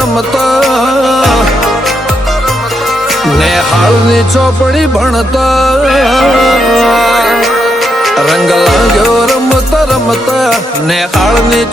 રમતા ને ચોપડી ભણતા. રંગ લાગ્યો, રમતા રમતા. ને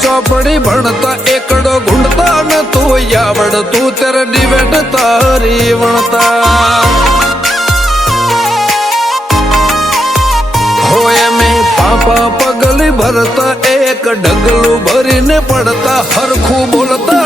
ચોપડી ભણતા. એકડો ગુંડતા ને તું આવડ તું ત્યારે ડિબેટ તારી વણતા. હોય મેં પાપા પગલી ભરતા, એક ડગલું ભરીને પડતા. હરખું બોલતા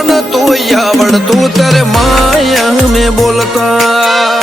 આવડ તું ત્યારે માયા મેં બોલતા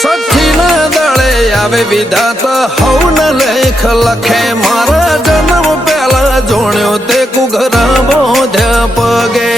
સઠી ના દાળે આવે વિધાતા હવ ન લેખ લખે મારા જન્મ પહેલા જોણ્યો તે કુઘરા બોધ્યા પગે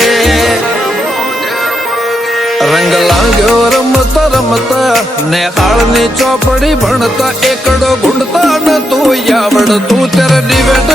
રંગ લાગ્યો રમતા રમતા ને હાળની ચોપડી ભણતા એકડો ગુંડતા ન તું આવડ તું ત્યારે ડિવેટ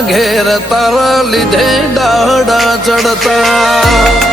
ભલે ના ઘેર તારા લીધે દાડા ચડતા